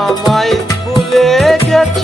আমায় ভুলে গেছ?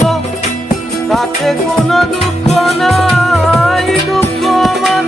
তাতে কোনো দুঃখ নাই, দুঃখ আমার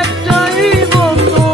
একটাই বন্ধু।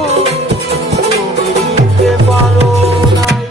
তুমি দিতে পারো নাই।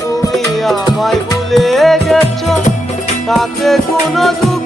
তুমি আমায় ভুলে গেছ? তাতে কোনো দুঃখ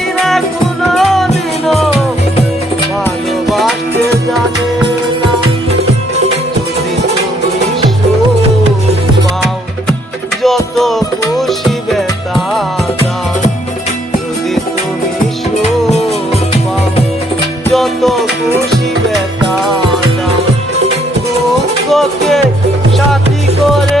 সাথী করে